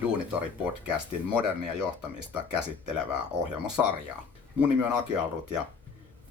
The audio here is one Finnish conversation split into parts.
Kuuntelemaan Duunitori-podcastin modernia johtamista käsittelevää ohjelmasarjaa. Mun nimi on Aki Alrut ja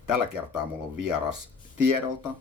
tällä kertaa mulla on vieras tiedolta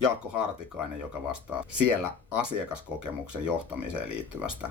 Jaakko Hartikainen, joka vastaa siellä asiakaskokemuksen johtamiseen liittyvästä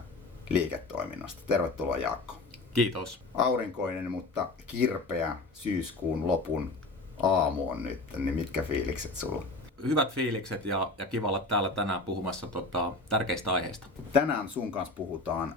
liiketoiminnasta. Tervetuloa Jaakko. Kiitos. Aurinkoinen, mutta kirpeä syyskuun lopun aamu on nyt, niin mitkä fiilikset sulla? Hyvät fiilikset ja, ja kiva olla täällä tänään puhumassa tota, tärkeistä aiheista. Tänään sun kanssa puhutaan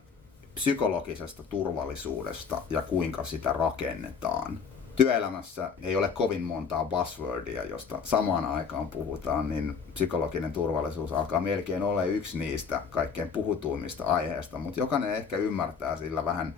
psykologisesta turvallisuudesta ja kuinka sitä rakennetaan. Työelämässä ei ole kovin montaa buzzwordia, josta samaan aikaan puhutaan, niin psykologinen turvallisuus alkaa melkein olla yksi niistä kaikkein puhutuimmista aiheista, mutta jokainen ehkä ymmärtää sillä vähän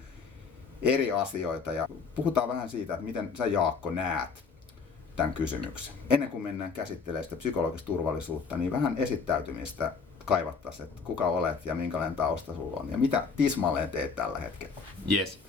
eri asioita ja puhutaan vähän siitä, että miten sä Jaakko näet tämän kysymyksen. Ennen kuin mennään käsittelemään sitä psykologista turvallisuutta, niin vähän esittäytymistä kaivattaisiin, että kuka olet ja minkälainen tausta sulla on ja mitä tismalleen teet tällä hetkellä. Yes.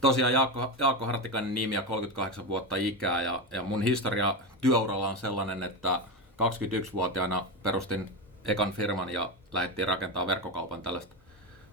Tosiaan Jaakko, Jaakko Hartikainen nimi ja 38 vuotta ikää ja, ja mun historia työuralla on sellainen, että 21-vuotiaana perustin ekan firman ja lähdettiin rakentamaan verkkokaupan tällaista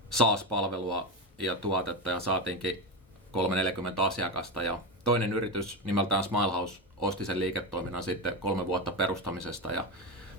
SaaS-palvelua ja tuotetta ja saatiinkin 340 asiakasta ja toinen yritys nimeltään Smilehouse osti sen liiketoiminnan sitten kolme vuotta perustamisesta ja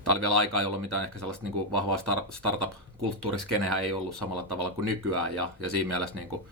Tämä oli vielä aikaa, jolloin mitään ehkä sellaista niin kuin vahvaa star- startup-kulttuuriskeneä ei ollut samalla tavalla kuin nykyään. Ja, ja siinä mielessä niin kuin,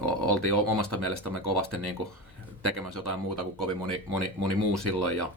oltiin omasta mielestämme kovasti niin kuin, tekemässä jotain muuta kuin kovin moni, moni, moni muu silloin. Ja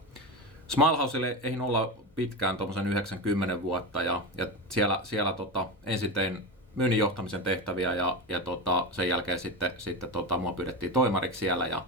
Smilehouselle ei olla pitkään, tuommoisen 90 vuotta. Ja, ja siellä, siellä tota, ensin tein myynnin johtamisen tehtäviä ja, ja tota, sen jälkeen sitten, sitten tota, mua pyydettiin toimariksi siellä. Ja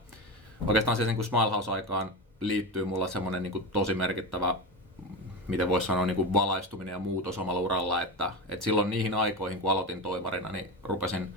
oikeastaan se niin kuin Smilehouse-aikaan liittyy mulla semmoinen niin tosi merkittävä miten voisi sanoa, niin kuin valaistuminen ja muutos omalla uralla, että, että silloin niihin aikoihin, kun aloitin toimarina, niin rupesin,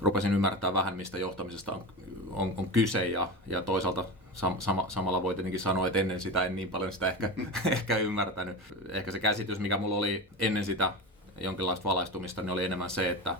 rupesin ymmärtää vähän, mistä johtamisesta on, on, on kyse ja, ja toisaalta sam, sama, samalla voi tietenkin sanoa, että ennen sitä en niin paljon sitä ehkä, ehkä ymmärtänyt. Ehkä se käsitys, mikä mulla oli ennen sitä jonkinlaista valaistumista, niin oli enemmän se, että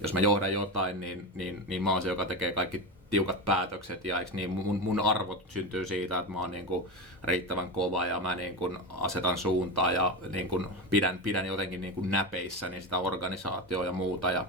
jos mä johdan jotain, niin, niin, niin mä oon se, joka tekee kaikki tiukat päätökset ja niin mun, mun arvot syntyy siitä, että mä oon niin kuin riittävän kova ja mä niin kuin asetan suuntaa ja niin kuin pidän, pidän jotenkin niin kuin näpeissä niin sitä organisaatioa ja muuta ja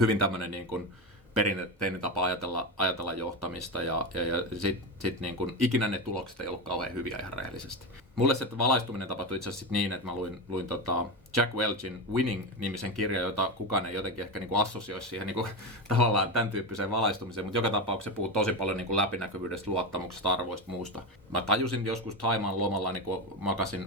hyvin tämmöinen niin kuin perinteinen tapa ajatella, ajatella johtamista ja, ja, ja sitten sit niin kun, ikinä ne tulokset ei ollut kauhean hyviä ihan rehellisesti. Mulle se valaistuminen tapahtui itse asiassa niin, että mä luin, luin tota Jack Welchin Winning-nimisen kirjan, jota kukaan ei jotenkin ehkä niin assosioisi siihen niin kuin, tavallaan tämän tyyppiseen valaistumiseen, mutta joka tapauksessa puhuu tosi paljon niin kuin läpinäkyvyydestä, luottamuksesta, arvoista, muusta. Mä tajusin joskus Taimaan lomalla, niin kun makasin,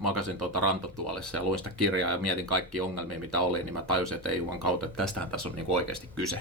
makasin tuota rantatuolissa ja luin sitä kirjaa ja mietin kaikki ongelmia, mitä oli, niin mä tajusin, että ei juman kautta, että tästähän tässä on niin kuin oikeasti kyse.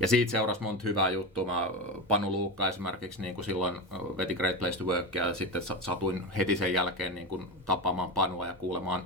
Ja siitä seurasi monta hyvää juttua. Mä, Panu Luukka esimerkiksi niin kuin silloin veti Great Place to Work ja sitten satuin heti sen jälkeen niin kuin tapaamaan Panua ja kuulemaan,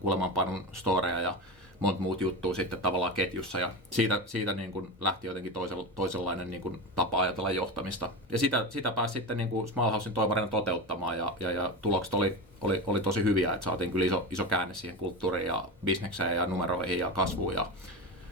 kuulemaan Panun storeja ja monta muut juttua sitten tavallaan ketjussa. Ja siitä, siitä niin kuin lähti jotenkin toisenlainen niin kuin tapa ajatella johtamista. Ja sitä, sitä pääsi sitten niin kuin Smallhousein toimarina toteuttamaan ja, ja, ja tulokset oli, oli, oli tosi hyviä. Että saatiin kyllä iso, iso käänne siihen kulttuuriin ja bisnekseen ja numeroihin ja kasvuun ja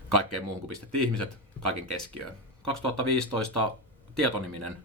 kaikkeen muuhun, kun pistettiin ihmiset kaiken keskiöön. 2015 tietoniminen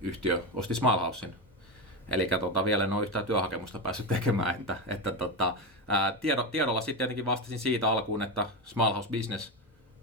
yhtiö osti Smilehousein. Eli tota, vielä en ole yhtään työhakemusta päässyt tekemään, että, että tota, ää, tiedo, tiedolla sitten tietenkin vastasin siitä alkuun, että Smilehouse Business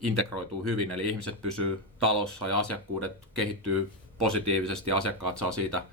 integroituu hyvin, eli ihmiset pysyy talossa ja asiakkuudet kehittyy positiivisesti ja asiakkaat saa siitä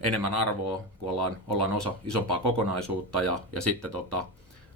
enemmän arvoa, kun ollaan, ollaan osa isompaa kokonaisuutta ja, ja sitten tota,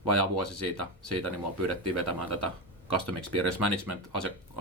vajaa vuosi siitä, siitä niin mua pyydettiin vetämään tätä Custom Experience Management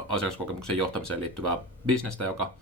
asiakaskokemuksen johtamiseen liittyvää bisnestä, joka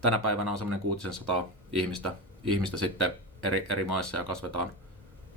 tänä päivänä on semmoinen 600 ihmistä, ihmistä sitten eri, eri maissa ja kasvetaan,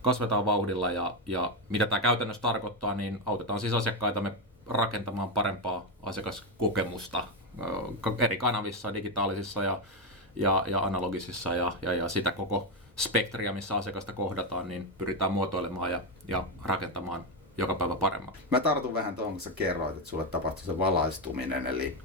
kasvetaan vauhdilla. Ja, ja mitä tämä käytännössä tarkoittaa, niin autetaan siis asiakkaitamme rakentamaan parempaa asiakaskokemusta eri kanavissa, digitaalisissa ja, ja, ja analogisissa ja, ja, ja sitä koko spektria, missä asiakasta kohdataan, niin pyritään muotoilemaan ja, ja rakentamaan joka päivä paremmaksi. Mä tartun vähän tuohon, kun sä kerroit, että sulle tapahtui se valaistuminen, eli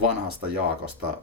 vanhasta Jaakosta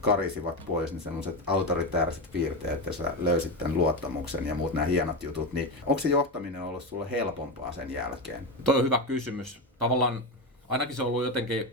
karisivat pois ne semmoiset autoritääriset piirteet, että sä löysit tämän luottamuksen ja muut nämä hienot jutut, niin onko se johtaminen ollut sulle helpompaa sen jälkeen? Toi on hyvä kysymys. Tavallaan ainakin se on ollut jotenkin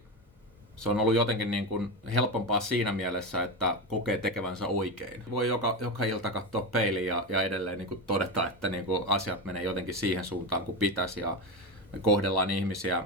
se on ollut jotenkin niin kuin helpompaa siinä mielessä, että kokee tekevänsä oikein. Voi joka, joka ilta katsoa peiliin ja, ja edelleen niin kuin todeta, että niin kuin asiat menee jotenkin siihen suuntaan kuin pitäisi ja me kohdellaan ihmisiä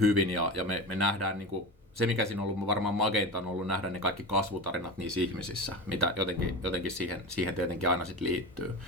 hyvin ja, ja me, me nähdään niin kuin, se, mikä siinä on ollut varmaan mageinta, on ollut nähdä ne kaikki kasvutarinat niissä ihmisissä, mitä jotenkin, jotenkin siihen, siihen tietenkin aina sit liittyy.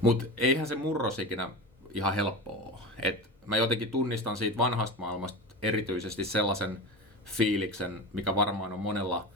Mutta eihän se murros ikinä ihan helppoa ole. Et mä jotenkin tunnistan siitä vanhasta maailmasta erityisesti sellaisen fiiliksen, mikä varmaan on monella,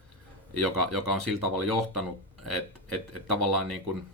joka, joka on sillä tavalla johtanut, että et, et tavallaan niin kun,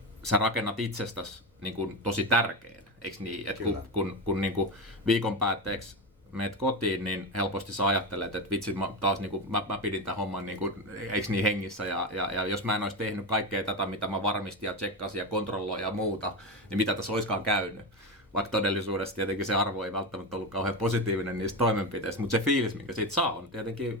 sä rakennat itsestäsi niin kun, tosi tärkeän, eikö niin? Et kun, kun, kun niin kun viikon päätteeksi meet kotiin, niin helposti sä ajattelet, että vitsi, mä, taas niin kuin, mä, mä pidin tämän homman niin kuin, eikö niin hengissä, ja, ja, ja, jos mä en olisi tehnyt kaikkea tätä, mitä mä varmistin ja tsekkasin ja kontrolloin ja muuta, niin mitä tässä olisikaan käynyt. Vaikka todellisuudessa tietenkin se arvo ei välttämättä ollut kauhean positiivinen niistä toimenpiteistä, mutta se fiilis, minkä siitä saa, on tietenkin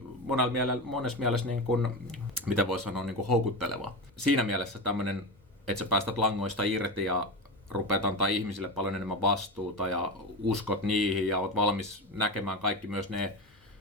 monella mielellä, monessa mielessä, niin kuin, mitä voi sanoa, niin kuin houkutteleva. Siinä mielessä tämmöinen, että sä päästät langoista irti ja rupeat antaa ihmisille paljon enemmän vastuuta ja uskot niihin ja oot valmis näkemään kaikki myös ne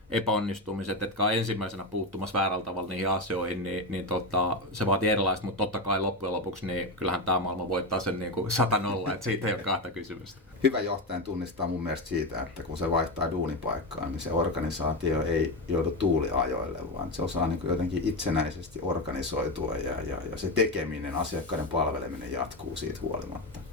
epäonnistumiset, etkä ole ensimmäisenä puuttumassa väärällä tavalla niihin asioihin, niin, niin tota, se vaatii erilaista, mutta totta kai loppujen lopuksi niin kyllähän tämä maailma voittaa sen niin kuin sata nolla, että siitä ei ole kahta kysymystä. Hyvä johtajan tunnistaa mun mielestä siitä, että kun se vaihtaa duunipaikkaa, niin se organisaatio ei joudu tuuliajoille, vaan se osaa niin jotenkin itsenäisesti organisoitua ja, ja, ja se tekeminen, asiakkaiden palveleminen jatkuu siitä huolimatta.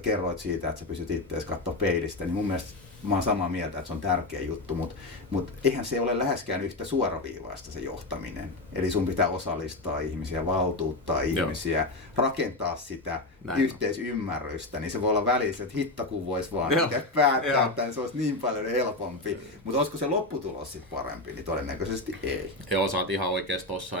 Kerroit siitä, että sä pystyt itseäsi katsoa peilistä, niin mun mielestä mä oon samaa mieltä, että se on tärkeä juttu, mutta, mutta eihän se ole läheskään yhtä suoraviivaista se johtaminen. Eli sun pitää osallistaa ihmisiä, valtuuttaa ihmisiä, Joo. rakentaa sitä Näin yhteisymmärrystä, niin se voi olla välissä, että hitto kun voisi vaan Joo. päättää, että se olisi niin paljon helpompi. Mutta olisiko se lopputulos sitten parempi, niin todennäköisesti ei. Joo, sä oot ihan oikeassa tossa,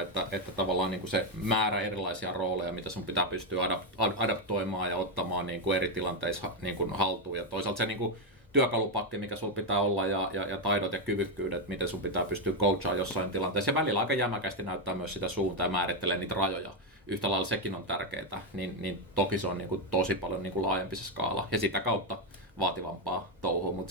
että, että tavallaan niin kuin se määrä erilaisia rooleja, mitä sun pitää pystyä adaptoimaan ja ottamaan niin kuin eri tilanteissa niin kuin haltuun. Ja toisaalta se niin kuin työkalupakki, mikä sulla pitää olla ja, ja, ja taidot ja kyvykkyydet, miten sun pitää pystyä coachaan jossain tilanteessa. Ja välillä aika jämäkästi näyttää myös sitä suuntaa ja määrittelee niitä rajoja. Yhtä lailla sekin on tärkeää, niin, niin toki se on niin kuin tosi paljon niin kuin laajempi se skaala ja sitä kautta vaativampaa touhua, mutta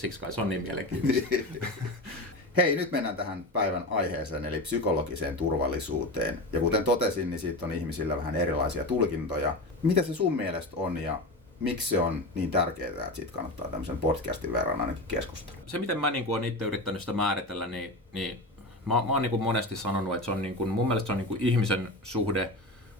siksi kai se on niin mielenkiintoista. Hei, nyt mennään tähän päivän aiheeseen, eli psykologiseen turvallisuuteen. Ja kuten totesin, niin siitä on ihmisillä vähän erilaisia tulkintoja. Mitä se sun mielestä on ja miksi se on niin tärkeää, että siitä kannattaa tämmöisen podcastin verran ainakin keskustella? Se, miten mä niin kuin, itse yrittänyt sitä määritellä, niin, niin mä, mä oon niin monesti sanonut, että se on niin kuin, mun mielestä se on niin kuin ihmisen suhde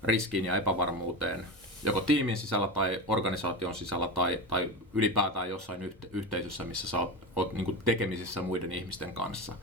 riskiin ja epävarmuuteen, joko tiimin sisällä tai organisaation sisällä tai, tai ylipäätään jossain yhte, yhteisössä, missä sä oot, oot niin kuin tekemisissä muiden ihmisten kanssa.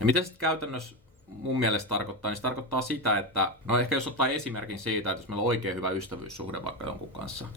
Ja mitä sitten käytännössä mun mielestä tarkoittaa, niin se tarkoittaa sitä, että no ehkä jos ottaa esimerkin siitä, että jos meillä on oikein hyvä ystävyyssuhde vaikka jonkun kanssa,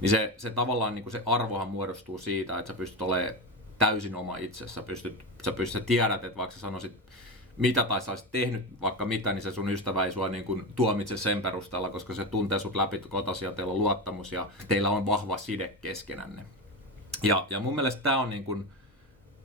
niin se, se tavallaan niin kuin se arvohan muodostuu siitä, että sä pystyt olemaan täysin oma itsessä. Sä pystyt, sä, pystyt, sä tiedät, että vaikka sä sanoisit mitä tai sä olisit tehnyt vaikka mitä, niin se sun ystävä ei sua niin kuin tuomitse sen perusteella, koska se tuntee sut läpi kotasi ja teillä on luottamus ja teillä on vahva side keskenänne. Ja, ja mun mielestä tämä on niin kuin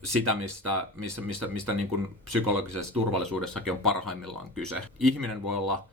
sitä, mistä, mistä, mistä, mistä niin kuin psykologisessa turvallisuudessakin on parhaimmillaan kyse. Ihminen voi olla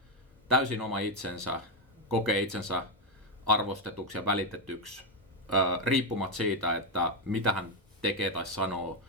täysin oma itsensä, kokee itsensä arvostetuksi ja välitetyksi, riippumatta siitä, että mitä hän tekee tai sanoo,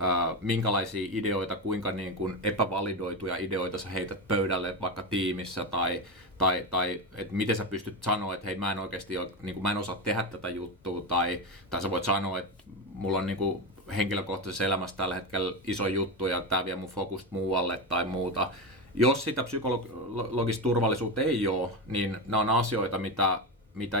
minkälaisia ideoita, kuinka niin kuin epävalidoituja ideoita sä heität pöydälle vaikka tiimissä tai, tai, tai että miten sä pystyt sanoa, että hei mä en oikeasti niin kuin, mä en osaa tehdä tätä juttua tai, tai sä voit sanoa, että mulla on niin kuin henkilökohtaisessa elämässä tällä hetkellä iso juttu ja tämä vie mun fokusta muualle tai muuta. Jos sitä psykologista turvallisuutta ei ole, niin nämä on asioita, mitä mitä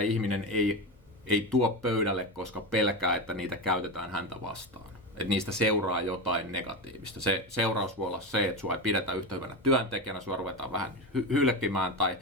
ihminen ei, ei tuo pöydälle, koska pelkää, että niitä käytetään häntä vastaan. Että niistä seuraa jotain negatiivista. Se seuraus voi olla se, että sua ei pidetä yhtä hyvänä työntekijänä, sua ruvetaan vähän hy- hylkimään tai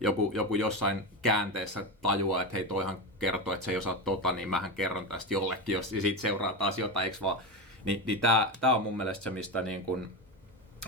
joku, joku jossain käänteessä tajuaa, että hei toihan kertoo, että se ei osaa tota, niin mähän kerron tästä jollekin, jos siitä seuraa taas jotain, eikö vaan? Niin, niin tämä on mun mielestä se, mistä niin kun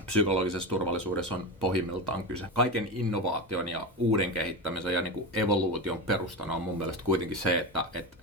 psykologisessa turvallisuudessa on pohjimmiltaan kyse. Kaiken innovaation ja uuden kehittämisen ja niin kuin evoluution perustana on mun mielestä kuitenkin se, että, että,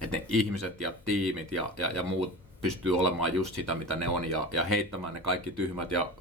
että ne ihmiset ja tiimit ja, ja, ja muut pystyy olemaan just sitä, mitä ne on, ja, ja heittämään ne kaikki tyhmät ja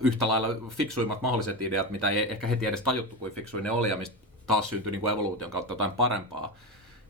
yhtä lailla fiksuimmat mahdolliset ideat, mitä ei ehkä heti edes tajuttu, kuin fiksuin ne oli, ja mistä taas syntyi niin kuin evoluution kautta jotain parempaa,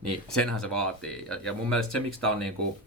niin senhän se vaatii. Ja, ja mun mielestä se, miksi tämä on niin kuin,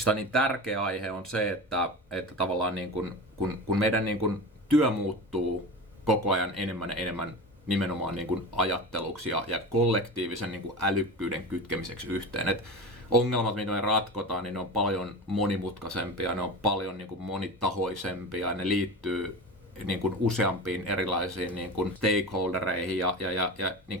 on niin tärkeä aihe, on se, että, että tavallaan niin kuin kun, kun meidän niin kuin työ muuttuu koko ajan enemmän ja enemmän nimenomaan niin kuin ajatteluksi ja, ja kollektiivisen niin kuin älykkyyden kytkemiseksi yhteen. Et ongelmat, mitä ne ratkotaan, niin ne on paljon monimutkaisempia, ne on paljon niin kuin monitahoisempia, ne liittyy niin kuin useampiin erilaisiin niin kuin stakeholdereihin ja, ja, ja, ja niin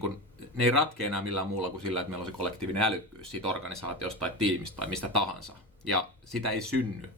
kuin, ne ei ratkea enää millään muulla kuin sillä, että meillä on se kollektiivinen älykkyys siitä organisaatiosta tai tiimistä tai mistä tahansa. Ja sitä ei synny,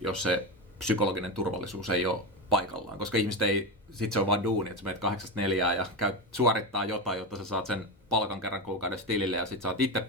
jos se psykologinen turvallisuus ei ole paikallaan, koska ihmiset ei, sit se on vaan duuni, että sä menet kahdeksasta ja käyt suorittaa jotain, jotta sä saat sen palkan kerran kuukaudessa tilille ja sit sä oot itse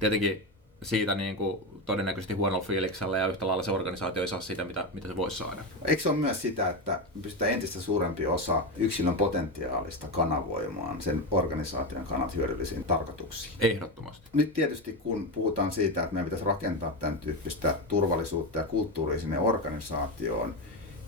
tietenkin siitä niin kuin todennäköisesti huonolla fiiliksellä ja yhtä lailla se organisaatio ei saa sitä, mitä, mitä se voisi saada. Eikö se ole myös sitä, että pystytään entistä suurempi osa yksilön potentiaalista kanavoimaan sen organisaation kannat hyödyllisiin tarkoituksiin? Ehdottomasti. Nyt tietysti kun puhutaan siitä, että meidän pitäisi rakentaa tämän tyyppistä turvallisuutta ja kulttuuria sinne organisaatioon,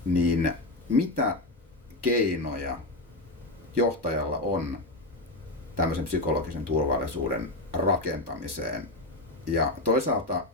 niin mitä keinoja johtajalla on tämmöisen psykologisen turvallisuuden rakentamiseen ja toisaalta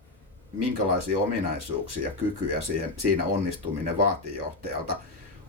minkälaisia ominaisuuksia ja kykyjä siihen, siinä onnistuminen vaatii johtajalta.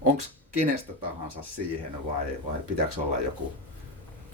Onko kenestä tahansa siihen vai, vai pitääkö olla joku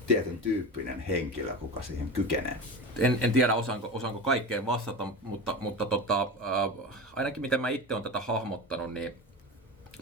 tietyn tyyppinen henkilö, kuka siihen kykenee? En, en tiedä, osaanko, osaanko kaikkeen vastata, mutta, mutta tota, äh, ainakin miten mä itse olen tätä hahmottanut, niin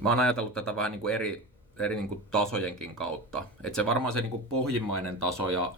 mä oon ajatellut tätä vähän niin kuin eri, eri niin kuin tasojenkin kautta. Et se varmaan se niin kuin pohjimmainen taso ja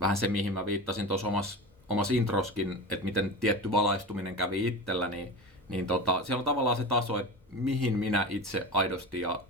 vähän se, mihin mä viittasin tuossa omassa omassa introskin, että miten tietty valaistuminen kävi itsellä, niin, niin tota, siellä on tavallaan se taso, että mihin minä itse aidosti ja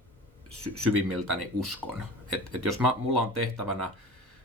sy- syvimmiltäni uskon. Et, et jos mä, mulla on tehtävänä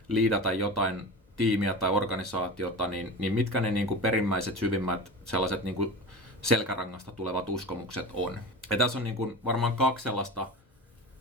liidata jotain tiimiä tai organisaatiota, niin, niin mitkä ne niin kuin perimmäiset, syvimmät sellaiset niin kuin selkärangasta tulevat uskomukset on. Ja tässä on niin kuin varmaan kaksi sellaista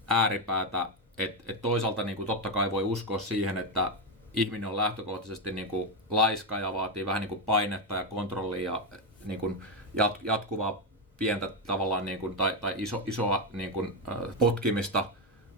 ääripäätä, että et toisaalta niin kuin totta kai voi uskoa siihen, että ihminen on lähtökohtaisesti niin kuin laiska ja vaatii vähän niin kuin painetta ja kontrollia ja niin kuin jat, jatkuvaa pientä tavallaan niin kuin, tai, tai iso, isoa niin kuin, äh, potkimista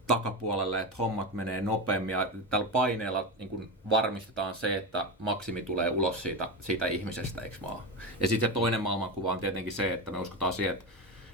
takapuolelle, että hommat menee nopeammin ja tällä paineella niin kuin varmistetaan se, että maksimi tulee ulos siitä, siitä ihmisestä, eikö vaan? Ja sitten toinen maailmankuva on tietenkin se, että me uskotaan siihen, että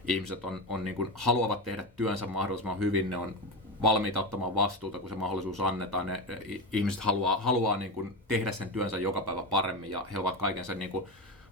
ihmiset on, on niin kuin, haluavat tehdä työnsä mahdollisimman hyvin, ne on valmiita ottamaan vastuuta, kun se mahdollisuus annetaan. Ne ihmiset haluaa, haluaa niin kuin tehdä sen työnsä joka päivä paremmin ja he ovat kaiken sen niin kuin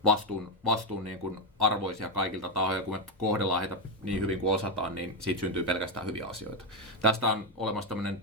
vastuun, vastuun niin kuin arvoisia kaikilta tahoja. Kun me kohdellaan heitä niin hyvin kuin osataan, niin siitä syntyy pelkästään hyviä asioita. Tästä on olemassa tämmöinen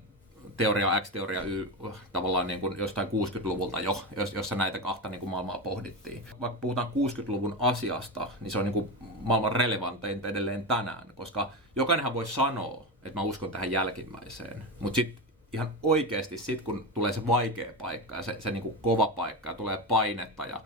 teoria X, teoria Y, tavallaan niin kuin jostain 60-luvulta jo, jossa näitä kahta niin kuin maailmaa pohdittiin. Vaikka puhutaan 60-luvun asiasta, niin se on niin kuin maailman relevanteinta edelleen tänään, koska jokainenhan voi sanoa, että mä uskon tähän jälkimmäiseen. Mutta sitten ihan oikeasti, sit kun tulee se vaikea paikka ja se, se niinku kova paikka ja tulee painetta ja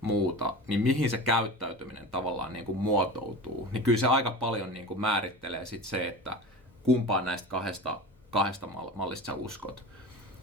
muuta, niin mihin se käyttäytyminen tavallaan niinku muotoutuu, niin kyllä se aika paljon niinku määrittelee sit se, että kumpaan näistä kahdesta, kahdesta mallista sä uskot.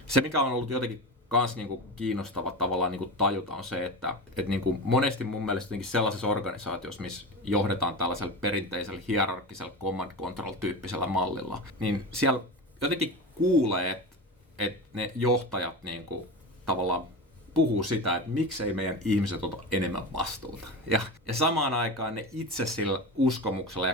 Se, mikä on ollut jotenkin kans niinku kiinnostava tavallaan niinku tajuta on se, että et niinku monesti mun mielestä sellaisessa organisaatiossa, missä johdetaan tällaisella perinteisellä hierarkkisella command control tyyppisellä mallilla, niin siellä jotenkin kuulee, että et ne johtajat niinku tavallaan puhuu sitä, että miksei meidän ihmiset ota enemmän vastuuta. Ja, ja samaan aikaan ne itse sillä uskomuksella ja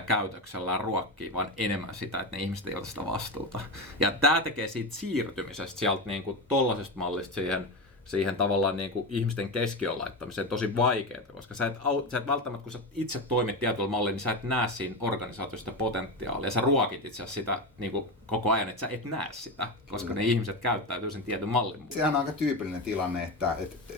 käytöksellä ruokkii vaan enemmän sitä, että ne ihmiset ei ota sitä vastuuta. Ja tämä tekee siitä siirtymisestä sieltä niin kuin tollasesta mallista siihen siihen tavallaan niin kuin ihmisten keskiön laittamiseen tosi vaikeaa, koska sä et, sä et välttämättä, kun sä itse toimit tietyllä mallilla, niin sä et näe siinä organisaatiosta potentiaalia. Sä ruokit itse asiassa sitä niin kuin koko ajan, että sä et näe sitä, koska mm. ne ihmiset käyttäytyy sen tietyn mallin mukaan. Sehän on aika tyypillinen tilanne, että, että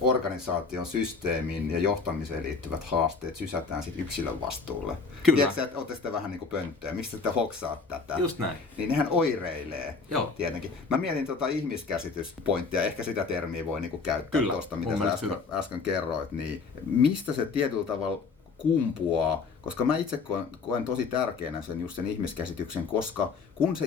organisaation systeemiin ja johtamiseen liittyvät haasteet sysätään sitten yksilön vastuulle. Kyllä. Tiedätkö, että olette sitä vähän niin kuin pönttöä, mistä te hoksaat tätä? Just näin. Niin nehän oireilee Joo. tietenkin. Mä mietin tuota ihmiskäsityspointtia, ehkä sitä termiä voi niin kuin käyttää Kyllä, tuosta, mitä sä äsken, hyvä. äsken kerroit. Niin mistä se tietyllä tavalla kumpuaa, koska mä itse koen, koen tosi tärkeänä sen just sen ihmiskäsityksen, koska kun se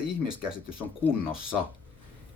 ihmiskäsitys on kunnossa,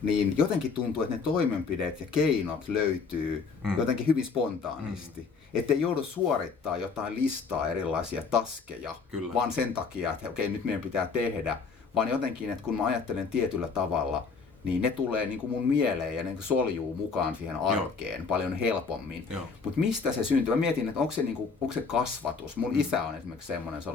niin jotenkin tuntuu, että ne toimenpiteet ja keinot löytyy mm. jotenkin hyvin spontaanisti. Mm. Että ei joudu suorittaa jotain listaa erilaisia taskeja, Kyllä. vaan sen takia, että okei, nyt meidän pitää tehdä, vaan jotenkin, että kun mä ajattelen tietyllä tavalla, niin ne tulee niin kuin mun mieleen ja ne soljuu mukaan siihen arkeen Joo. paljon helpommin. Mutta mistä se syntyy? Mä mietin, että onko se, niin kuin, onko se kasvatus? Mun mm. isä on esimerkiksi semmoinen, se on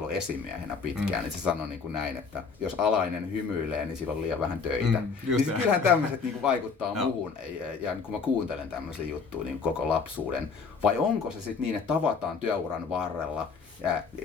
ollut esimiehenä pitkään, mm. että se sanoi niin kuin näin, että jos alainen hymyilee, niin sillä on liian vähän töitä. Mm, niin kyllähän tämmöiset niin kuin vaikuttaa muuhun. Ja, ja kun mä kuuntelen tämmöisiä juttuja niin koko lapsuuden, vai onko se sitten niin, että tavataan työuran varrella –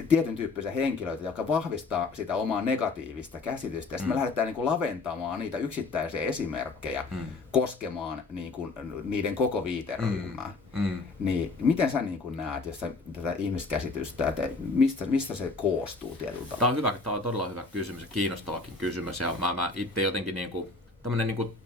tietyn tyyppisiä henkilöitä, jotka vahvistaa sitä omaa negatiivista käsitystä. Ja sitten mm. me lähdetään niin kuin laventamaan niitä yksittäisiä esimerkkejä mm. koskemaan niin kuin, niiden koko viiteryhmää. Mm. Mm. Niin, miten sä niin kuin näet jos sä, tätä ihmiskäsitystä, että mistä, mistä se koostuu tietyllä tavalla? Tämä on, hyvä, tämä on todella hyvä kysymys ja kiinnostavakin kysymys. Ja mä, mä itse jotenkin niin kuin, tämmöinen niin kuin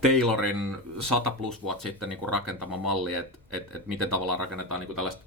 Taylorin 100 plus vuotta sitten niin kuin rakentama malli, että et, et miten tavallaan rakennetaan niin kuin tällaista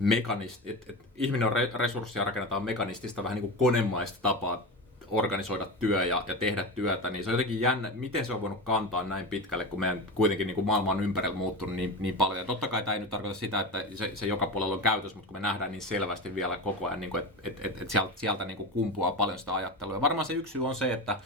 mekanist, että et ihminen on re, resurssia rakennetaan mekanistista vähän niin kuin konemaista tapaa organisoida työ ja, ja tehdä työtä, niin se on jotenkin jännä, miten se on voinut kantaa näin pitkälle, kun meidän kuitenkin niin kuin maailma on ympärillä muuttunut niin, niin paljon. Ja totta kai tämä ei nyt tarkoita sitä, että se, se joka puolella on käytös, mutta kun me nähdään niin selvästi vielä koko ajan, niin että et, et, et sieltä, sieltä niin kuin kumpuaa paljon sitä ajattelua. Ja varmaan se yksi syy on se, että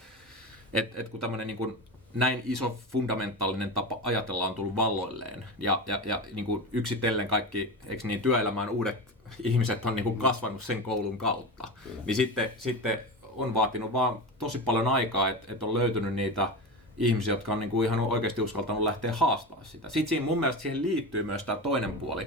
et, et kun tämmöinen niin kuin näin iso fundamentaalinen tapa ajatella on tullut valloilleen. Ja, ja, ja niin kuin yksitellen kaikki, eikö niin, työelämään uudet ihmiset on niin kuin kasvanut sen koulun kautta. Kyllä. Niin sitten, sitten on vaatinut vaan tosi paljon aikaa, että, että on löytynyt niitä ihmisiä, jotka on niin kuin ihan oikeasti uskaltanut lähteä haastaa sitä. Sitten siinä mun mielestä siihen liittyy myös tämä toinen puoli,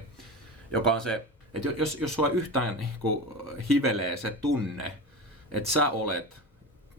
joka on se, että jos, jos sua yhtään niin kuin hivelee se tunne, että sä olet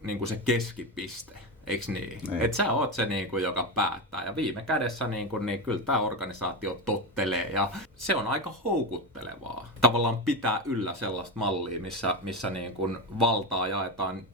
niin kuin se keskipiste, Eikö niin? niin. Että sä oot se, niin kuin, joka päättää. Ja viime kädessä niin, kuin, niin kyllä tämä organisaatio tottelee. Ja se on aika houkuttelevaa. Tavallaan pitää yllä sellaista mallia, missä, missä niin kuin valtaa jaetaan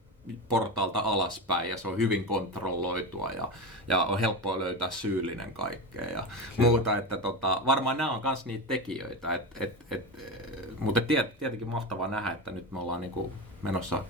portaalta alaspäin ja se on hyvin kontrolloitua ja, ja on helppoa löytää syyllinen kaikkea ja Kyllä. muuta. Että tota, varmaan nämä on myös niitä tekijöitä, et, et, et, mutta tiet, tietenkin mahtavaa nähdä, että nyt me ollaan niinku menossa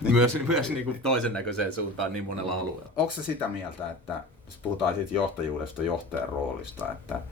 niin. myös, myös niinku toisen näköiseen suuntaan niin monella alueella. Onko se sitä mieltä, että jos puhutaan siitä johtajuudesta, johtajan roolista, että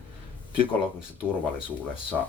psykologisessa turvallisuudessa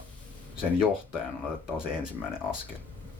sen johtajan on otettava se ensimmäinen askel?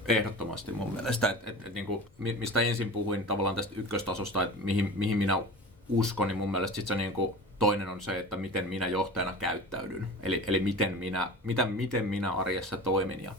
Ehdottomasti mun mielestä, että et, et, niin kuin, mistä ensin puhuin tavallaan tästä ykköstasosta, että mihin, mihin minä uskon, niin mun mielestä sit se niin kuin, toinen on se, että miten minä johtajana käyttäydyn. Eli, eli miten, minä, mitä, miten minä arjessa toimin. Ja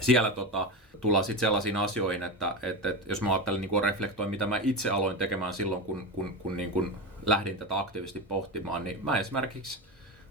siellä tota, tullaan sitten sellaisiin asioihin, että, että, että jos mä ajattelen niin reflektoin, mitä mä itse aloin tekemään silloin, kun, kun, kun niin kuin lähdin tätä aktiivisesti pohtimaan, niin mä esimerkiksi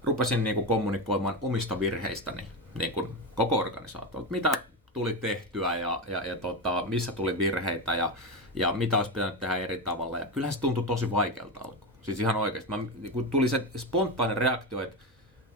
rupesin niin kuin kommunikoimaan omista virheistäni niin kuin koko organisaatio. Mitä tuli tehtyä ja, ja, ja tota, missä tuli virheitä ja, ja mitä olisi pitänyt tehdä eri tavalla. Ja kyllähän se tuntui tosi vaikealta alkuun. Siis ihan oikeasti. Mä, kun tuli se spontaani reaktio, että,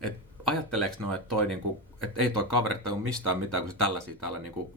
että ajatteleeko no, että, toi, niin kuin, että ei toi kaveri ole mistään mitään, kun se tällaisia täällä niin kuin,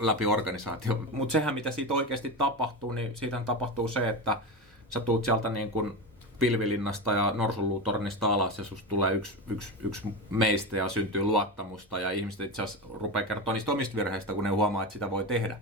läpi organisaatio. Mutta sehän, mitä siitä oikeasti tapahtuu, niin siitä tapahtuu se, että sä tuut sieltä niin kuin pilvilinnasta ja norsunluutornista alas ja susta tulee yksi, yksi, yksi meistä ja syntyy luottamusta ja ihmiset itse asiassa rupeaa kertoa niistä omista virheistä, kun ne huomaa, että sitä voi tehdä.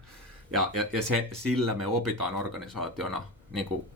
Ja, ja, ja se, sillä me opitaan organisaationa niin kuin,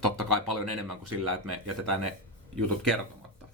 totta kai paljon enemmän kuin sillä, että me jätetään ne jutut kertomatta.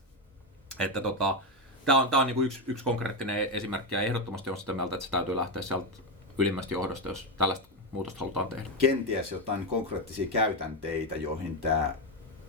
Että tota, tämä on, tää on niin kuin yksi, yksi konkreettinen esimerkki ja ehdottomasti on sitä mieltä, että se täytyy lähteä sieltä ylimmästä johdosta, jos tällaista muutosta halutaan tehdä. Kenties jotain konkreettisia käytänteitä, joihin tämä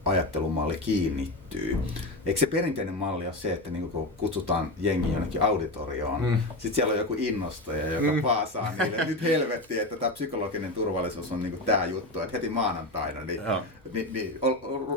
ajattelumalli kiinnittyy. Eikö se perinteinen malli ole se, että niin kun kutsutaan jengi jonnekin auditorioon, mm. sitten siellä on joku innostaja, joka mm. paasaa niille, nyt helvetti, että tämä psykologinen turvallisuus on niin tämä juttu, että heti maanantaina, niin, niin, niin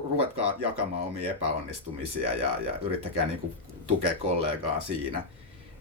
ruvetkaa jakamaan omia epäonnistumisia ja, ja yrittäkää niin tukea kollegaa siinä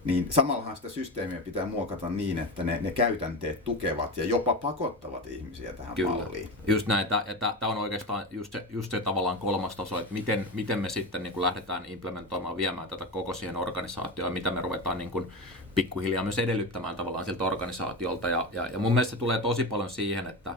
niin samallahan sitä systeemiä pitää muokata niin, että ne, ne käytänteet tukevat ja jopa pakottavat ihmisiä tähän Kyllä. malliin. Just näin, tämä on oikeastaan just se, just se tavallaan kolmas taso, että miten, miten me sitten niin kuin lähdetään implementoimaan, viemään tätä koko siihen organisaatioon, ja mitä me ruvetaan niin kuin pikkuhiljaa myös edellyttämään tavallaan siltä organisaatiolta. Ja, ja, ja mun mielestä se tulee tosi paljon siihen, että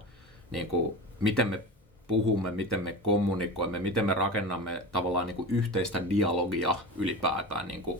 niin kuin, miten me puhumme, miten me kommunikoimme, miten me rakennamme tavallaan niin kuin yhteistä dialogia ylipäätään niin kuin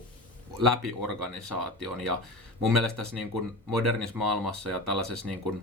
läpi organisaation. Ja mun mielestä tässä niin kuin modernissa maailmassa ja tällaisessa niin kuin,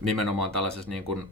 nimenomaan tällaisessa niin kuin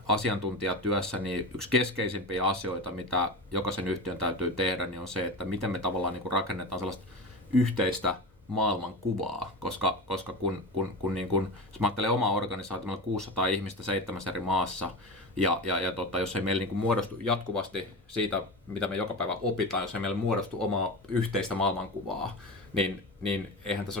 asiantuntijatyössä, niin yksi keskeisimpiä asioita, mitä jokaisen yhtiön täytyy tehdä, niin on se, että miten me tavallaan niin kuin rakennetaan sellaista yhteistä maailman kuvaa, koska, koska kun, kun, kun niin kun, jos mä ajattelen omaa organisaatiota, 600 ihmistä seitsemässä eri maassa, Ja, ja, ja tota, jos ei meillä niin kuin muodostu jatkuvasti siitä, mitä me joka päivä opitaan, jos ei meillä muodostu omaa yhteistä maailmankuvaa, niin, niin eihän, tässä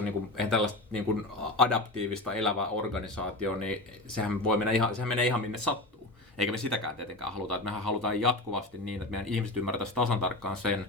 ole niin kuin, eihän tällaista niin kuin adaptiivista elävää organisaatio, niin sehän, voi mennä ihan, sehän menee ihan minne sattuu. Eikä me sitäkään tietenkään haluta. Että mehän halutaan jatkuvasti niin, että meidän ihmiset ymmärtäisi tasan tarkkaan sen,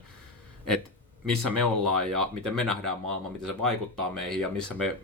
että missä me ollaan ja miten me nähdään maailma, miten se vaikuttaa meihin ja missä me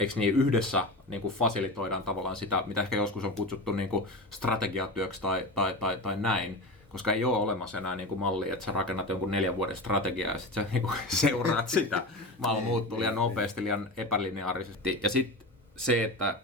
eikö niin yhdessä niin kuin fasilitoidaan tavallaan sitä, mitä ehkä joskus on kutsuttu niin kuin strategiatyöksi tai, tai, tai, tai näin, koska ei ole olemassa enää niin kuin malli, että sä rakennat jonkun neljän vuoden strategiaa ja sitten sä niin kuin seuraat sitä. Maailma muuttuu liian nopeasti, liian epälineaarisesti. Ja sitten se, että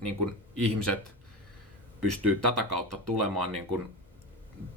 niin kuin ihmiset pystyy tätä kautta tulemaan niin kuin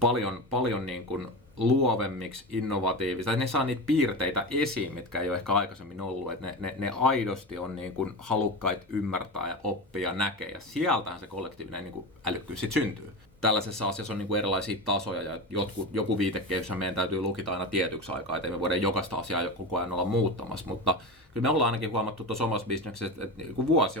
paljon, paljon niin kuin luovemmiksi, innovatiivista. Ne saa niitä piirteitä esiin, mitkä ei ole ehkä aikaisemmin ollut. Että ne, ne, ne aidosti on niin kuin halukkaita ymmärtää ja oppia, näkee. Ja sieltähän se kollektiivinen niin kuin älykkyys sitten syntyy. Tällaisessa asiassa on niin kuin erilaisia tasoja ja jotkut, joku viitekehys meidän täytyy lukita aina tietyksi aikaa, että me voida jokaista asiaa koko ajan olla muuttamassa. Mutta kyllä me ollaan ainakin huomattu tuossa omassa bisneksessä, että, että vuosi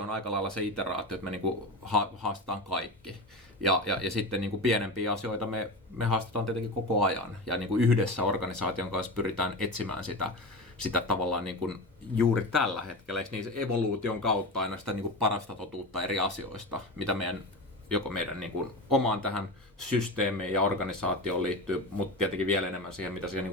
on aika lailla se iteraatio, että me niin kuin haastetaan kaikki. Ja, ja, ja sitten niin kuin pienempiä asioita me, me haastetaan tietenkin koko ajan. Ja niin kuin yhdessä organisaation kanssa pyritään etsimään sitä, sitä tavallaan niin kuin juuri tällä hetkellä, eikö niin se evoluution kautta aina sitä niin kuin parasta totuutta eri asioista, mitä meidän joko meidän niin kuin omaan tähän systeemiin ja organisaatioon liittyy, mutta tietenkin vielä enemmän siihen, mitä siihen niin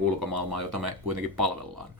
ulkomaailmaan, jota me kuitenkin palvellaan,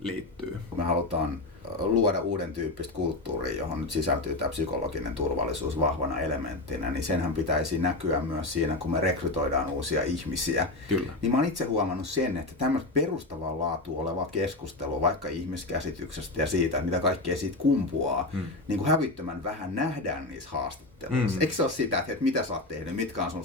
liittyy. Me halutaan luoda uuden tyyppistä kulttuuria, johon nyt sisältyy tämä psykologinen turvallisuus vahvana elementtinä, niin senhän pitäisi näkyä myös siinä, kun me rekrytoidaan uusia ihmisiä. Kyllä. Niin mä oon itse huomannut sen, että tämmöistä perustavaa laatua oleva keskustelu vaikka ihmiskäsityksestä ja siitä, mitä kaikkea siitä kumpuaa, hmm. niin kuin hävyttömän vähän nähdään niissä haastatteluissa. Hmm. Eikö se ole sitä, että mitä sä oot tehnyt, mitkä on sun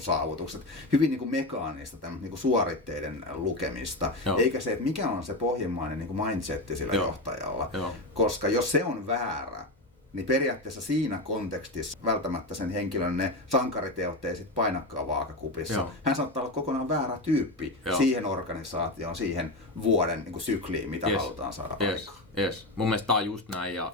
saavutukset? Hyvin niin kuin mekaanista, tämmöistä niin kuin suoritteiden lukemista, Joo. eikä se, että mikä on se pohjimmainen niin kuin mindsetti sillä Joo. johtajalla. Joo. Koska jos se on väärä, niin periaatteessa siinä kontekstissa välttämättä sen henkilön ne sankariteot ei sitten painakkaan vaakakupissa. Joo. Hän saattaa olla kokonaan väärä tyyppi Joo. siihen organisaatioon, siihen vuoden niin kuin sykliin, mitä yes. halutaan saada yes. aikaan. Yes. Mun mielestä tämä on just näin, ja,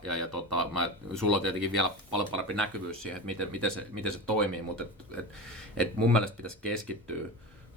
ja, ja tota, mä, sulla on tietenkin vielä paljon parempi näkyvyys siihen, että miten, miten, se, miten se toimii, mutta et, et, et mun mielestä pitäisi keskittyä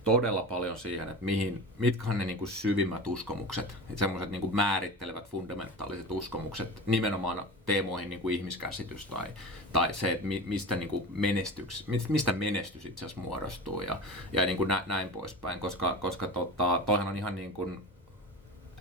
todella paljon siihen, että mihin, mitkä on ne niin kuin syvimmät uskomukset, semmoiset niin määrittelevät fundamentaaliset uskomukset nimenomaan teemoihin niin kuin ihmiskäsitys tai, tai se, että mistä, niin kuin menestyks, mistä menestys itse asiassa muodostuu ja, ja niin kuin nä, näin poispäin, koska, koska tota, toihan on ihan niin kuin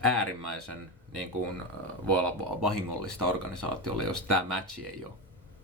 äärimmäisen niin kuin, voi olla vahingollista organisaatiolle, jos tämä matchi ei ole,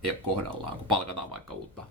ei ole kohdallaan, kun palkataan vaikka uutta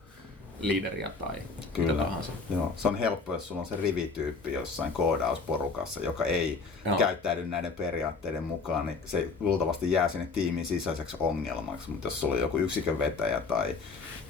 liideriä tai Kyllä. mitä tahansa. Joo, se on helppo, jos sulla on se rivityyppi jossain koodausporukassa, joka ei Joo. käyttäydy näiden periaatteiden mukaan, niin se luultavasti jää sinne tiimin sisäiseksi ongelmaksi. Mutta jos sulla on joku yksikön vetäjä tai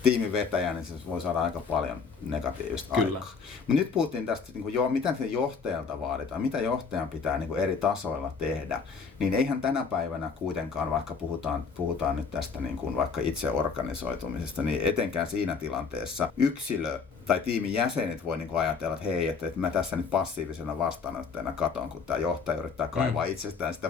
tiimin vetäjä, niin se voi saada aika paljon negatiivista Kyllä. aikaa. Mutta nyt puhuttiin tästä, niin kuin, jo, mitä se johtajalta vaaditaan, mitä johtajan pitää niin kuin eri tasoilla tehdä. Niin eihän tänä päivänä kuitenkaan, vaikka puhutaan, puhutaan nyt tästä niin kuin vaikka itse organisoitumisesta, niin etenkään siinä tilanteessa yksilö tai tiimin jäsenet voi niin ajatella, että hei, että, että mä tässä nyt passiivisena vastaanottajana katon, kun tämä johtaja yrittää kaivaa mm. itsestään sitä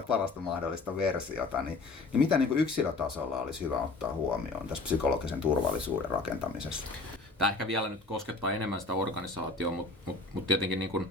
parasta mahdollista versiota, niin, niin mitä niin yksilötasolla olisi hyvä ottaa huomioon tässä psykologisen turvallisuuden rakentamisessa? Tämä ehkä vielä nyt koskettaa enemmän sitä organisaatiota, mutta, mutta, mutta tietenkin niin kuin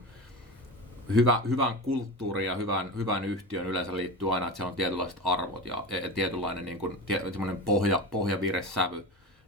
hyvä, hyvän kulttuuriin ja hyvän, hyvän yhtiön yleensä liittyy aina, että siellä on tietynlaiset arvot ja, ja tietynlainen niin kuin, pohja, pohjaviresävy,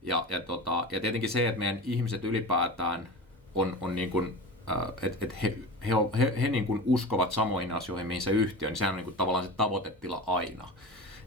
ja, ja, tota, ja tietenkin se, että meidän ihmiset ylipäätään on, on niin kuin, äh, että et he, he, he, he niin kuin uskovat samoihin asioihin, mihin se yhtiö, niin sehän on niin kuin tavallaan se tavoitetila aina.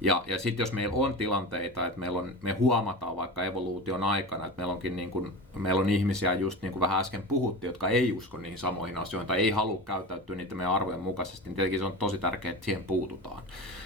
Ja, ja sitten jos meillä on tilanteita, että meillä on, me huomataan vaikka evoluution aikana, että meillä, onkin niin kuin, meillä on ihmisiä, just niin kuin vähän äsken puhuttiin, jotka ei usko niihin samoihin asioihin tai ei halua käyttäytyä niiden meidän arvojen mukaisesti, niin tietenkin se on tosi tärkeää, että siihen puututaan.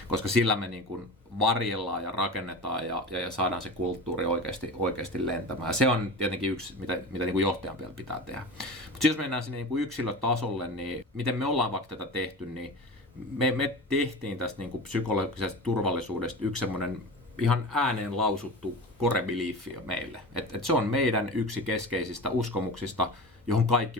Koska sillä me niin kuin varjellaan ja rakennetaan ja, ja, ja saadaan se kulttuuri oikeasti, oikeasti lentämään. Se on tietenkin yksi, mitä, mitä niin kuin johtajan vielä pitää tehdä. Mutta jos mennään sinne niin kuin yksilötasolle, niin miten me ollaan vaikka tätä tehty, niin me, me tehtiin tästä niin kuin psykologisesta turvallisuudesta yksi semmoinen ihan ääneen lausuttu core belief meille. Et, et se on meidän yksi keskeisistä uskomuksista, johon kaikki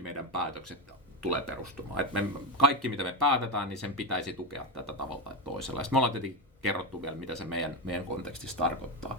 meidän päätökset tulee perustumaan. Et me, kaikki, mitä me päätetään, niin sen pitäisi tukea tätä tavalla tai toisella. Ja me ollaan tietenkin kerrottu vielä, mitä se meidän, meidän kontekstissa tarkoittaa.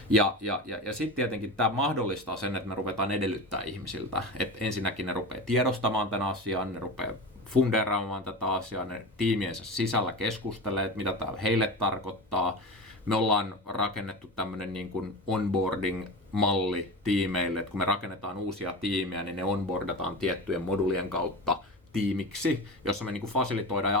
Ja, ja, ja, ja sitten tietenkin tämä mahdollistaa sen, että me ruvetaan edellyttää ihmisiltä, että ensinnäkin ne rupeaa tiedostamaan tämän asian, ne rupeaa funderaamaan tätä asiaa, ne tiimiensä sisällä keskustelee, että mitä tämä heille tarkoittaa. Me ollaan rakennettu tämmöinen niin kuin onboarding-malli tiimeille, että kun me rakennetaan uusia tiimejä, niin ne onboardataan tiettyjen modulien kautta tiimiksi, jossa me niin kuin fasilitoidaan ja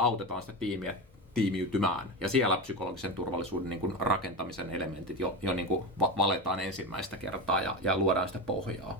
autetaan sitä tiimiä tiimiytymään. Ja siellä psykologisen turvallisuuden niin kuin rakentamisen elementit jo, jo niin kuin valetaan ensimmäistä kertaa ja, ja luodaan sitä pohjaa.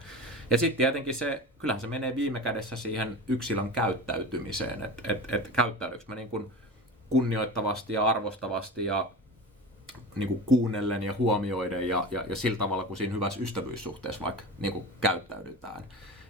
Ja sitten tietenkin se, kyllähän se menee viime kädessä siihen yksilön käyttäytymiseen, että et, et käyttäydykö mä niin kuin kunnioittavasti ja arvostavasti ja niin kuin kuunnellen ja huomioiden ja, ja, ja sillä tavalla, kun siinä hyvässä ystävyyssuhteessa vaikka niin kuin käyttäydytään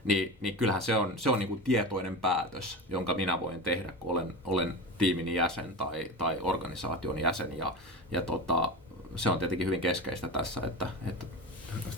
niin, niin kyllähän se on, se on niin kuin tietoinen päätös, jonka minä voin tehdä, kun olen, olen tiimini jäsen tai, tai organisaation jäsen. Ja, ja tota, se on tietenkin hyvin keskeistä tässä, että, että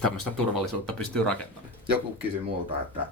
tämmöistä turvallisuutta pystyy rakentamaan. Joku kysyi multa, että,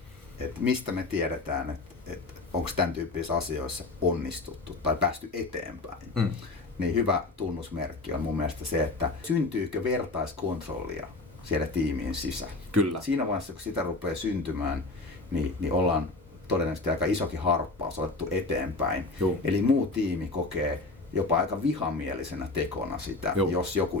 että mistä me tiedetään, että, että onko tämän tyyppisissä asioissa onnistuttu tai päästy eteenpäin. Mm. Niin hyvä tunnusmerkki on mun mielestä se, että syntyykö vertaiskontrollia siellä tiimien sisällä. Kyllä. Siinä vaiheessa, kun sitä rupeaa syntymään, niin, niin ollaan todennäköisesti aika isokin harppaus otettu eteenpäin. Joo. Eli muu tiimi kokee jopa aika vihamielisenä tekona sitä, Joo. jos joku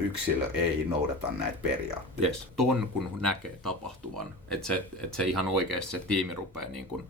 yksilö ei noudata näitä periaatteita. Yes. Ton kun näkee tapahtuvan, että se, että se ihan oikeasti se tiimi rupeaa niin kuin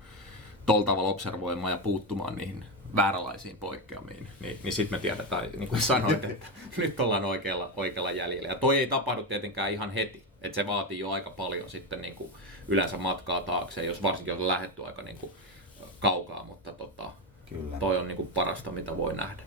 tol tavalla observoimaan ja puuttumaan niihin vääränlaisiin poikkeamiin, niin, niin sitten me tiedetään, niin kuin sanoit, että nyt ollaan oikealla, oikealla jäljellä. Ja toi ei tapahdu tietenkään ihan heti, että se vaatii jo aika paljon sitten niin kuin yleensä matkaa taakse, jos varsinkin on lähetty aika niin kuin kaukaa, mutta tota, Kyllä. toi on niin kuin parasta, mitä voi nähdä.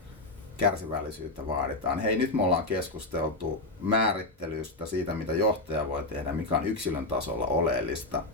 Kärsivällisyyttä vaaditaan. Hei, nyt me ollaan keskusteltu määrittelystä siitä, mitä johtaja voi tehdä, mikä on yksilön tasolla oleellista –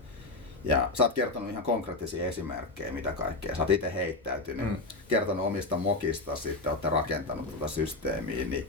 ja sä oot kertonut ihan konkreettisia esimerkkejä, mitä kaikkea. Sä oot itse heittäytynyt, mm. kertonut omista mokista, sitten olette rakentanut tätä systeemiä. Niin,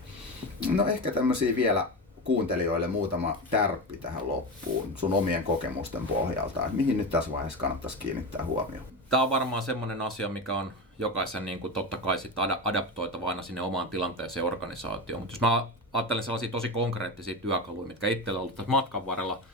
no ehkä tämmöisiä vielä kuuntelijoille muutama tärppi tähän loppuun sun omien kokemusten pohjalta. Että mihin nyt tässä vaiheessa kannattaisi kiinnittää huomioon? Tämä on varmaan semmoinen asia, mikä on jokaisen niin kuin totta kai sit adaptoitava aina sinne omaan tilanteeseen organisaatioon. Mutta jos mä ajattelen sellaisia tosi konkreettisia työkaluja, mitkä itsellä on ollut tässä matkan varrella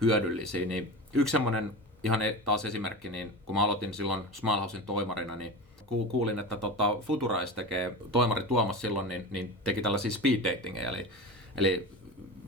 hyödyllisiä, niin yksi semmoinen ihan e- taas esimerkki, niin kun mä aloitin silloin Smilehousein toimarina, niin kuulin, että tota, Futurais tekee, toimari Tuomas silloin, niin, niin teki tällaisia speed datingeja, eli, eli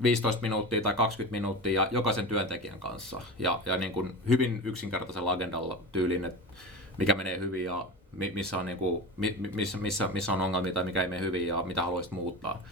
15 minuuttia tai 20 minuuttia jokaisen työntekijän kanssa. Ja, ja niin kuin hyvin yksinkertaisella agendalla tyylin, että mikä menee hyvin ja missä on, niin kuin, missä, missä, missä on ongelmia tai mikä ei mene hyvin ja mitä haluaisit muuttaa.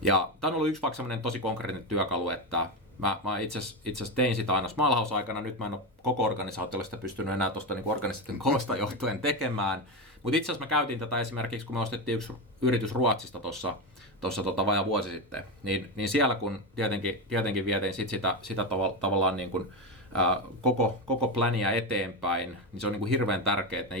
Ja tämä on ollut yksi vaikka tosi konkreettinen työkalu, että Mä, mä itse asiassa tein sitä aina Smallhouse-aikana, nyt mä en ole koko organisaatiolle sitä pystynyt enää tuosta niin organisaation koosta johtuen tekemään. Mutta itse asiassa mä käytin tätä esimerkiksi, kun me ostettiin yksi yritys Ruotsista tuossa tuossa tota vajaa vuosi sitten, niin, niin siellä kun tietenkin, tietenkin vietin sit sitä, sitä tav- tavallaan niin kuin, ää, koko, koko pläniä eteenpäin, niin se on niin kuin hirveän tärkeää, että ne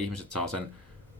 ihmiset saa sen,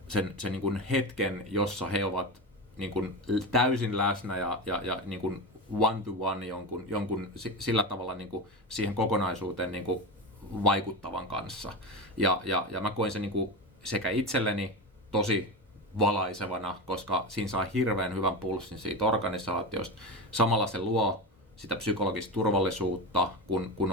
sen, sen niin kuin hetken, jossa he ovat niin kuin täysin läsnä ja, ja, ja niin kuin one-to-one jonkun, jonkun sillä tavalla niin kuin siihen kokonaisuuteen niin kuin vaikuttavan kanssa. Ja, ja, ja mä koin sen niin kuin sekä itselleni tosi valaisevana, koska siinä saa hirveän hyvän pulssin siitä organisaatiosta. Samalla se luo sitä psykologista turvallisuutta, kun, kun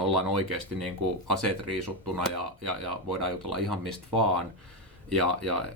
ollaan oikeasti niin kuin aseet riisuttuna ja, ja, ja voidaan jutella ihan mistä vaan. Ja, ja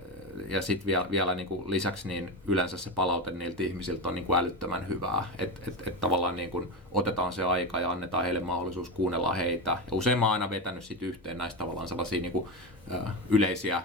ja sitten vielä, vielä niin kuin lisäksi niin yleensä se palaute niiltä ihmisiltä on niin kuin älyttömän hyvää. Että et, et tavallaan niin kuin otetaan se aika ja annetaan heille mahdollisuus kuunnella heitä. Ja usein mä oon aina vetänyt sit yhteen näistä tavallaan sellaisia niin kuin, ö, yleisiä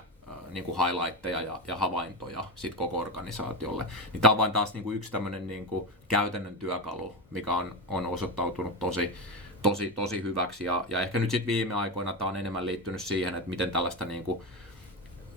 niin kuin highlightteja ja, ja havaintoja sit koko organisaatiolle. Niin tämä on vain taas niin kuin yksi tämmöinen niin kuin käytännön työkalu, mikä on, on osoittautunut tosi, tosi, tosi hyväksi. Ja, ja ehkä nyt sitten viime aikoina tämä on enemmän liittynyt siihen, että miten tällaista niin kuin,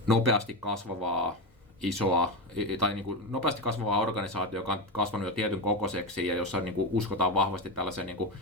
nopeasti kasvavaa isoa, tai niin kuin nopeasti kasvavaa organisaatio, joka on kasvanut jo tietyn kokoiseksi ja jossa niin kuin uskotaan vahvasti tällaiseen niin kuin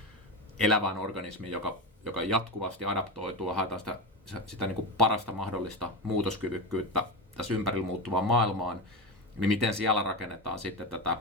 elävään organismiin, joka, joka jatkuvasti adaptoituu ja haetaan sitä, sitä niin kuin parasta mahdollista muutoskyvykkyyttä tässä ympärillä muuttuvaan maailmaan, niin miten siellä rakennetaan sitten tätä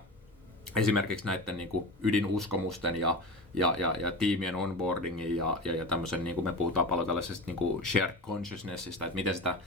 esimerkiksi näiden niin kuin ydinuskomusten ja, ja, ja, ja tiimien onboardingin ja, ja, ja tämmöisen, niin kuin me puhutaan paljon tällaisesta niin kuin shared consciousnessista, että miten sitä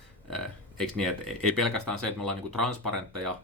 Eikö niin, että ei pelkästään se, että me ollaan niin transparentteja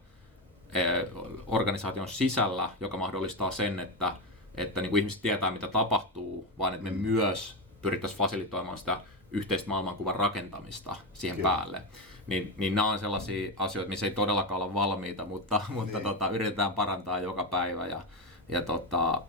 organisaation sisällä, joka mahdollistaa sen, että, että niin kuin ihmiset tietää, mitä tapahtuu, vaan että me myös pyrittäisiin fasilitoimaan sitä yhteistä maailmankuvan rakentamista siihen Kyllä. päälle. Niin, niin nämä on sellaisia asioita, missä ei todellakaan olla valmiita, mutta, mutta niin. tota, yritetään parantaa joka päivä. Ja, ja tota,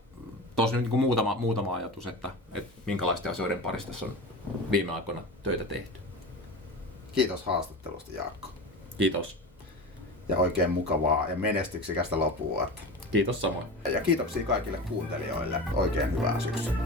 tosi niin kuin muutama, muutama ajatus, että, että minkälaisten asioiden parissa tässä on viime aikoina töitä tehty. Kiitos haastattelusta Jaakko. Kiitos. Ja oikein mukavaa ja menestyksekästä lopuvuotta. Kiitos samoin. Ja kiitoksia kaikille kuuntelijoille. Oikein hyvää syksyä.